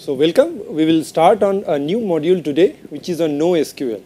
So welcome. We will start on a new module today, which is on NoSQL.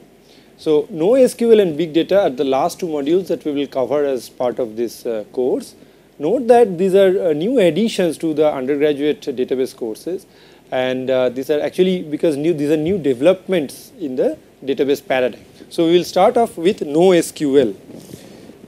So NoSQL and big data are the last two modules that we will cover as part of this uh, course. Note that these are uh, new additions to the undergraduate database courses and uh, these are actually because new these are new developments in the database paradigm. So we will start off with NoSQL.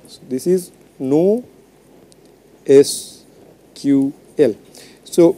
So this is NoSQL. So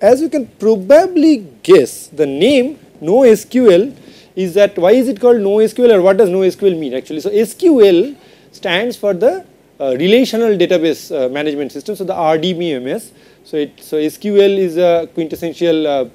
as you can probably guess, the name NoSQL is that why is it called NoSQL or what does NoSQL mean actually? So SQL stands for the uh, relational database uh, management system, so the RDBMS. So, it, so SQL is a quintessential uh,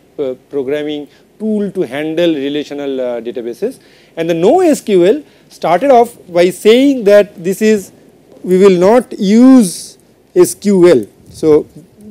programming tool to handle relational uh, databases and the NoSQL started off by saying that this is we will not use SQL. So,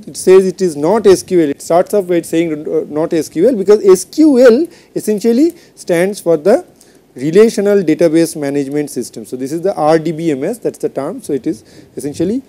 it says it is not SQL. It starts off by saying uh, not SQL because SQL essentially stands for the relational database management system. So, this is the RDBMS that is the term. So, it is essentially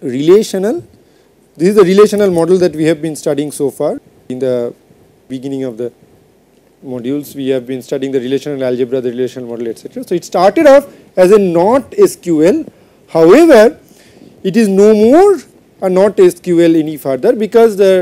relational. This is the relational model that we have been studying so far in the beginning of the modules we have been studying the relational algebra, the relational model etc. So, it started off as a not SQL however, it is no more are not SQL any further because the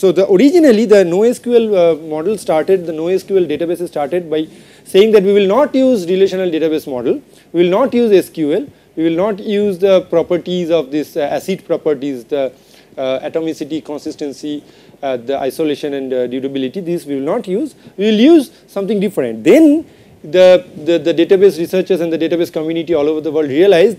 so the originally the NoSQL uh, model started the NoSQL database started by saying that we will not use relational database model, we will not use SQL, we will not use the properties of this uh, ACID properties, the uh, atomicity, consistency, the isolation and durability, these we will not use, we will use something different. Then the, the, the, database researchers and the database community all over the world realized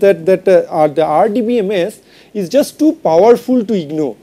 that, that uh, the RDBMS is just too powerful to ignore.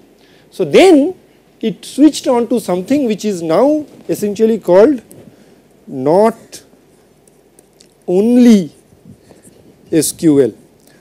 So then it switched on to something which is now essentially called not only SQL.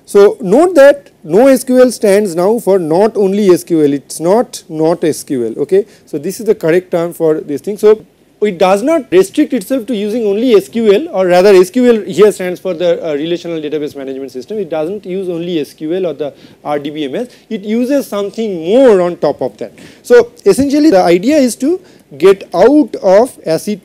So note that no SQL stands now for not only SQL, it is not not SQL, okay. So this is the correct term for this thing. So it does not restrict itself to using only SQL or rather SQL here stands for the uh, relational database management system. It does not use only SQL or the RDBMS, it uses something more on top of that. So essentially the idea is to get out of ACID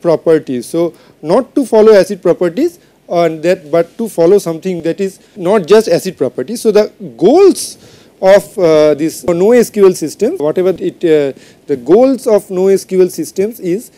properties. So not to follow ACID properties on that but to follow something that is not just ACID properties. So the goals of uh, this NoSQL system, whatever it, uh, the goals of NoSQL systems is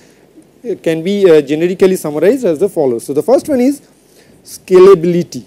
can be uh, generically summarized as the follows. So, the first one is scalability.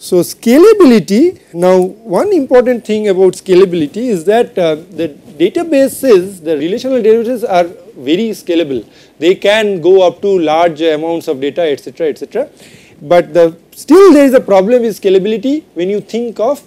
So, scalability now one important thing about scalability is that uh, the databases the relational databases are very scalable they can go up to large amounts of data etc etc but the still there is a problem with scalability when you think of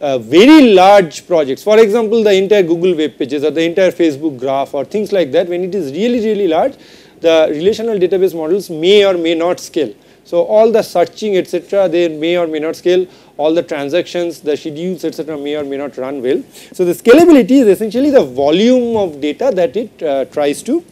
uh, very large projects. For example, the entire Google web pages or the entire Facebook graph or things like that when it is really really large the relational database models may or may not scale. So all the searching etc they may or may not scale all the transactions the schedules etc may or may not run well. So the scalability is essentially the volume of data that it uh, tries to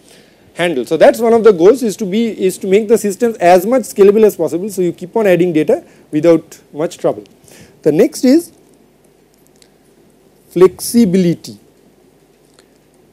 handle. So that's one of the goals is to be is to make the systems as much scalable as possible so you keep on adding data without much trouble. The next is flexibility.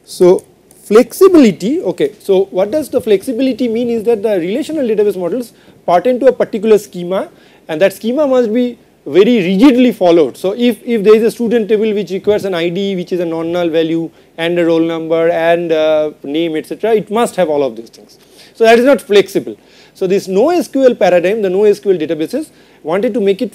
So flexibility okay so what does the flexibility mean is that the relational database models pertain to a particular schema and that schema must be very rigidly followed. So if, if there is a student table which requires an ID which is a non-null value and a roll number and uh, name etc it must have all of these things. So that is not flexible. So this NoSQL paradigm the NoSQL databases wanted to make it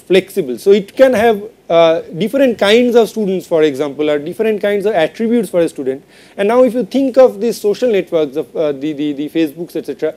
flexible. So it can have uh, different kinds of students for example or different kinds of attributes for a student. And now if you think of these social networks of uh, the, the, the Facebooks etc.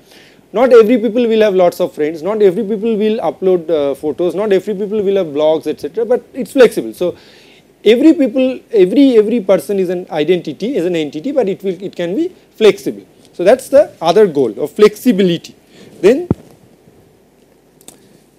Not every people will have lots of friends, not every people will upload uh, photos, not every people will have blogs etc. but it is flexible. So every people, every, every person is an identity, is an entity but it will, it can be flexible. So that is the other goal of flexibility. Then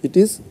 it is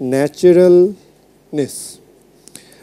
naturalness.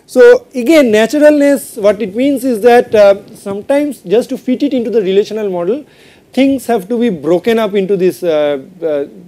So again naturalness what it means is that uh, sometimes just to fit it into the relational model things have to be broken up into this uh, uh,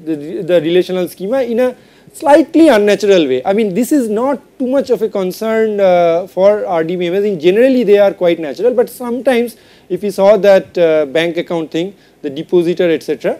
the, the, relational schema in a slightly unnatural way. I mean this is not too much of a concern uh, for RDBMS in generally they are quite natural but sometimes if you saw that uh, bank account thing the depositor etc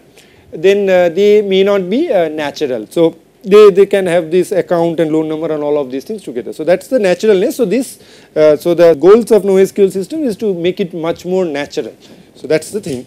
then uh, they may not be uh, natural. So they, they can have this account and loan number and all of these things together. So that's the naturalness. So this, uh, so the goals of NoSQL system is to make it much more natural. So that's the thing.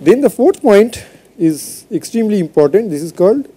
Then the fourth point is extremely important. This is called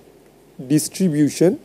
distribution.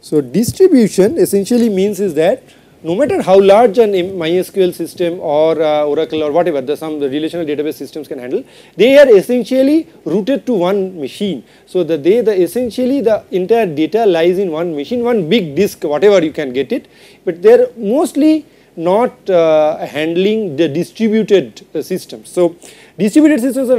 So distribution essentially means is that no matter how large an MySQL system or uh, Oracle or whatever the some relational database systems can handle, they are essentially rooted to one machine. So the they the essentially the entire data lies in one machine, one big disk, whatever you can get it, but they are mostly not uh, handling the distributed uh, systems. So distributed systems are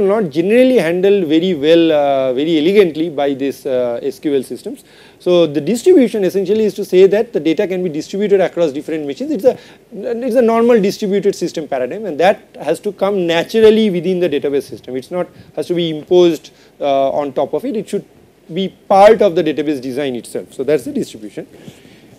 not generally handled very well, uh, very elegantly by these uh, SQL systems. So the distribution essentially is to say that the data can be distributed across different machines. It's a it's a normal distributed system paradigm, and that has to come naturally within the database system. It's not has to be imposed uh, on top of it. It should be part of the database design itself. So that's the distribution.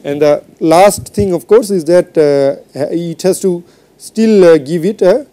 And the last thing, of course, is that uh, it has to still uh, give it a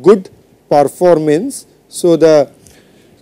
good performance. So the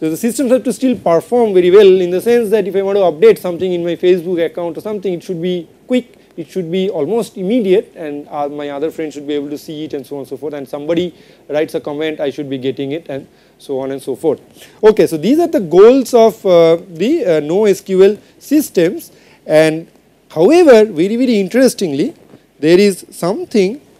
so the systems have to still perform very well in the sense that if I want to update something in my Facebook account or something, it should be quick, it should be almost immediate and uh, my other friends should be able to see it and so on and so forth and somebody writes a comment, I should be getting it and so on and so forth. Okay, so these are the goals of uh, the uh, NoSQL systems and however, very very interestingly, there is something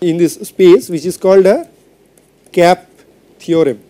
in this space which is called a CAP theorem.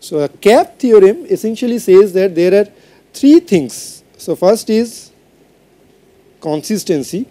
So, a CAP theorem essentially says that there are three things. So, first is consistency.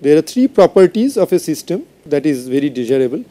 There are three properties of a system that is very desirable.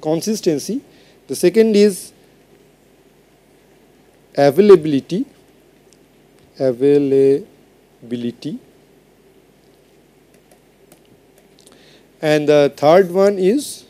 Consistency. The second is availability. Availability. And the third one is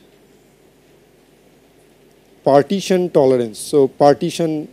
partition tolerance. So partition,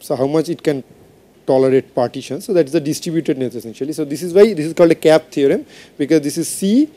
so how much it can tolerate partition. So that is the distributedness essentially. So this is why this is called a CAP theorem because this is C,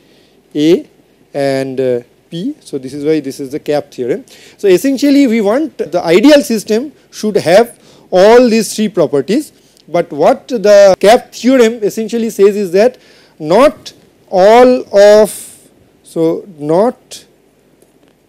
A and uh, P. So this is why this is the CAP theorem. So essentially we want the ideal system should have all these three properties. But what the CAP theorem essentially says is that not all of, so not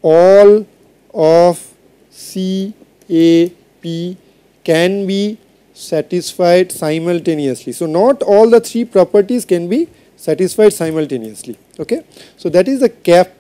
all of C, A, P can be satisfied simultaneously. So, not all the three properties can be satisfied simultaneously. Okay? So, that is the CAP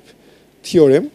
theorem.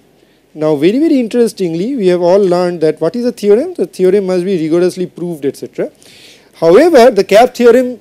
Now, very very interestingly, we have all learned that what is a theorem? The theorem must be rigorously proved etc. However, the CAP theorem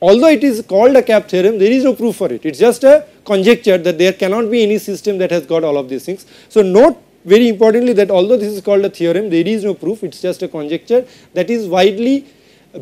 although it is called a CAP theorem, there is no proof for it. It is just a conjecture that there cannot be any system that has got all of these things. So note very importantly that although this is called a theorem, there is no proof, it is just a conjecture that is widely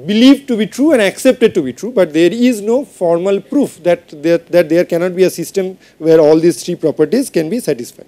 believed to be true and accepted to be true, but there is no formal proof that there, that there cannot be a system where all these three properties can be satisfied.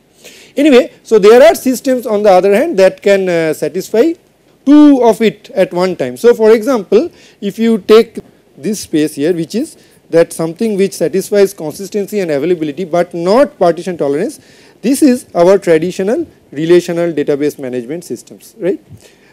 Anyway, so there are systems on the other hand that can uh, satisfy two of it at one time. So for example, if you take this space here which is that something which satisfies consistency and availability but not partition tolerance. This is our traditional relational database management systems, right.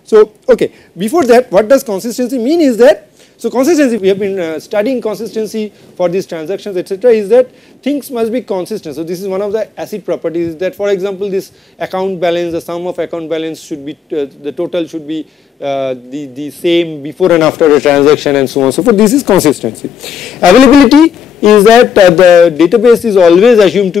So, okay, before that what does consistency mean is that so consistency, we have been uh, studying consistency for these transactions etc. is that things must be consistent. So this is one of the ACID properties that for example this account balance, the sum of account balance should be, uh, the total should be uh, the, the same before and after a transaction and so on so forth. This is consistency. Availability is that uh, the database is always assumed to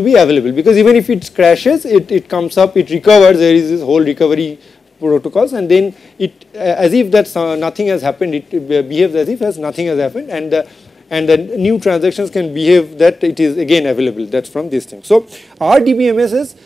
be available because even if it crashes, it, it comes up, it recovers, there is this whole recovery protocols and then it uh, as if that nothing has happened it behaves as if as nothing has happened and the and the new transactions can behave that it is again available that's from this thing. So RDBMS has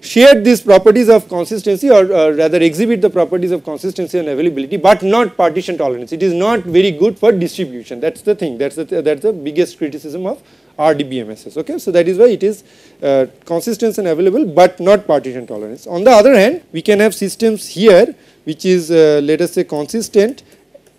shared these properties of consistency or uh, rather exhibit the properties of consistency and availability but not partition tolerance. It is not very good for distribution that's the thing that's the, that's the biggest criticism of RDBMSs. Okay, so that is why it is uh, consistent and available, but not partition tolerance. On the other hand, we can have systems here which is uh, let us say consistent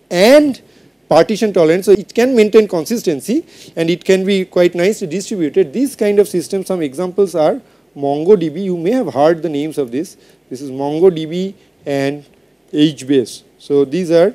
and partition tolerant. So, it can maintain consistency and it can be quite nicely distributed. These kind of systems, some examples are MongoDB. You may have heard the names of this. This is MongoDB and HBase. So, these are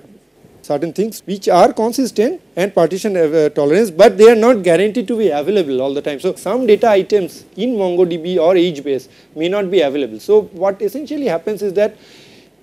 certain things which are consistent and partition uh, tolerance, but they are not guaranteed to be available all the time. So, some data items in MongoDB or HBase may not be available. So, what essentially happens is that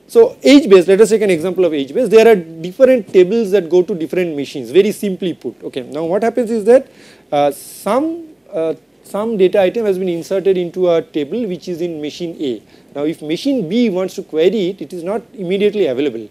so HBase, let us take an example of HBase. There are different tables that go to different machines, very simply put. Okay. Now what happens is that uh, some uh, some data item has been inserted into a table which is in machine A. Now if machine B wants to query it, it is not immediately available.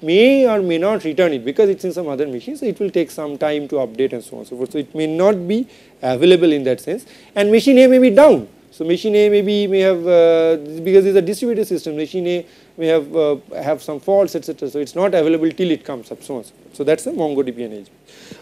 May or may not return it because it's in some other machine, so it will take some time to update and so on and so forth. So it may not be available in that sense and machine A may be down. So machine A maybe may have uh, because it's a distributed system, machine A may have uh, have some faults etc. So it's not available till it comes up so on. So forth so that's the MongoDB and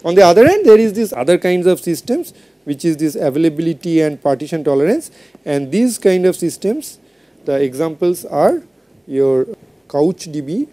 On the other hand, there is this other kinds of systems which is this availability and partition tolerance and these kind of systems the examples are your CouchDB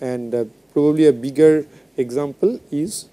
and uh, probably a bigger example is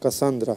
Cassandra.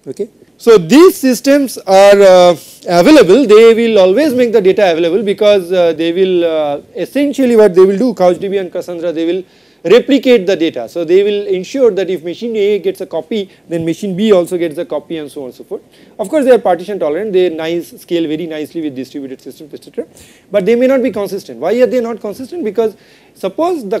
Okay. So these systems are uh, available, they will always make the data available because uh, they will uh, essentially what they will do CouchDB and Cassandra they will replicate the data. So they will ensure that if machine A gets a copy then machine B also gets a copy and so on and so forth. Of course they are partition tolerant, they nice scale very nicely with distributed systems etc. But they may not be consistent. Why are they not consistent? Because suppose the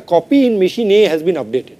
copy in machine A has been updated.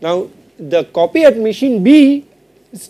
Now the copy at machine B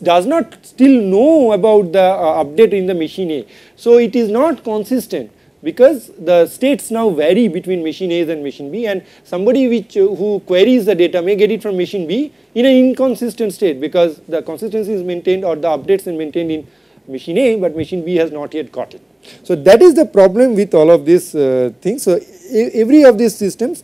does not still know about the uh, update in the machine A. So it is not consistent because the states now vary between machine A and machine B and somebody which uh, who queries the data may get it from machine B in an inconsistent state because the consistency is maintained or the updates are maintained in machine A but machine B has not yet got it. So that is the problem with all of these uh, things. So every of these systems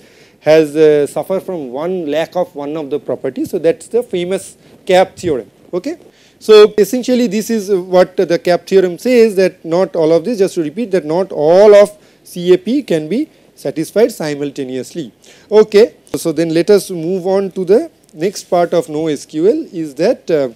has uh, suffered from one lack of one of the properties. So that's the famous CAP theorem. Okay. So essentially this is what the CAP theorem says that not all of this just to repeat that not all of CAP can be satisfied simultaneously. Okay. So then let us move on to the next part of NoSQL is that uh,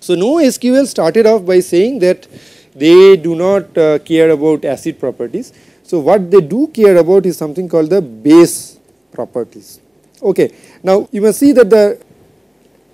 so NoSQL started off by saying that they do not uh, care about acid properties. So what they do care about is something called the base properties. Okay. Now you must see that the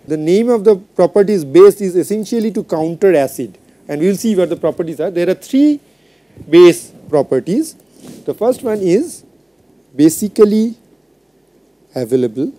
the name of the properties base is essentially to counter acid and we will see what the properties are. There are three base properties. The first one is basically available.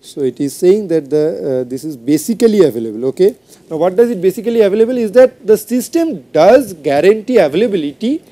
So it is saying that the uh, this is basically available okay. Now what does it basically available is that the system does guarantee availability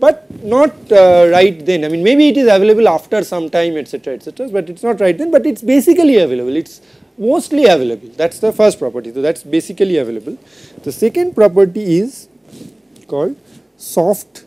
but not uh, right then. I mean maybe it is available after some time etc etc but it is not right then but it is basically available it is mostly available that is the first property so that is basically available. The second property is called soft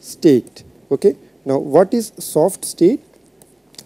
state okay. Now what is soft state?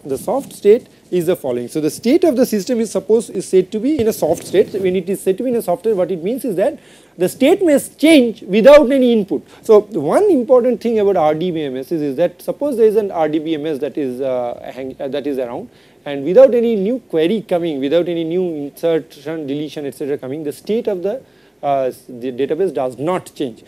The soft state is the following. So the state of the system is supposed is said to be in a soft state. When it is said to be in a soft state, what it means is that the state may change without any input. So one important thing about RDBMS is, is that suppose there is an RDBMS that is uh, hang, uh, that is around and without any new query coming, without any new insertion, deletion, etc. coming, the state of the, uh, the database does not change.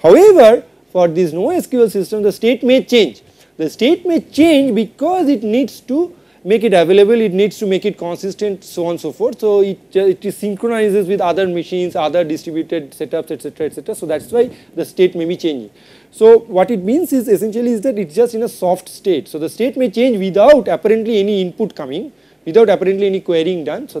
However, for this NoSQL system, the state may change. The state may change because it needs to make it available, it needs to make it consistent, so on and so forth. So it, it synchronizes with other machines, other distributed setups, etc., etc. So that's why the state may be changing. So what it means is essentially is that it's just in a soft state. So the state may change without apparently any input coming, without apparently any querying done. So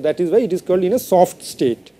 that is why it is called in a soft state.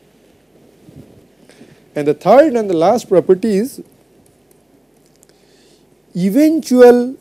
And the third and the last property is eventual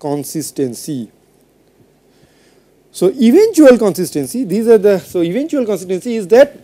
consistency. So eventual consistency, these are the, so eventual consistency is that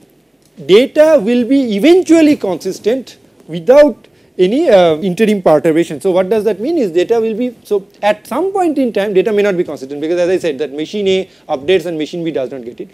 data will be eventually consistent without any uh, interim perturbation. So what does that mean is data will be, so at some point in time data may not be consistent because as I said that machine A updates and machine B does not get it.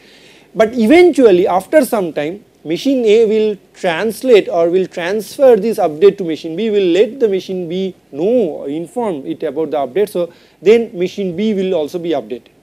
But eventually after some time machine A will translate or will transfer this update to machine B, will let the machine B know, inform it about the update. So then machine B will also be updated.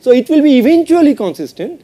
So it will be eventually consistent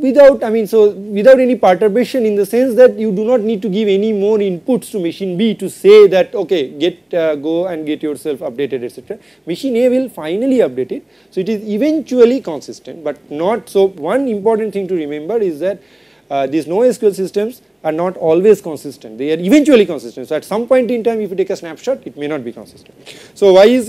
without I mean so without any perturbation in the sense that you do not need to give any more inputs to machine B to say that okay get uh, go and get yourself updated etc. Machine A will finally update it. So it is eventually consistent but not so one important thing to remember is that uh, these NoSQL systems are not always consistent. They are eventually consistent. So at some point in time if you take a snapshot it may not be consistent. So why is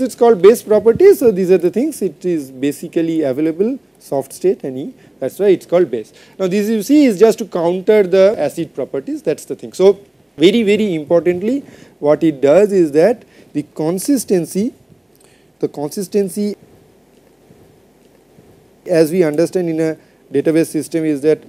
it called base properties? So these are the things it is basically available soft state and E that is why it is called base. Now this you see is just to counter the acid properties that is the thing. So very very importantly what it does is that the consistency the consistency as we understand in a database system is that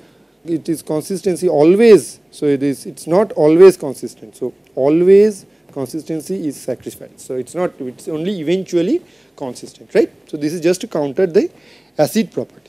it is consistency always so it is it's not always consistent. So always consistency is sacrificed. So it's not it's only eventually consistent right? So this is just to counter the acid properties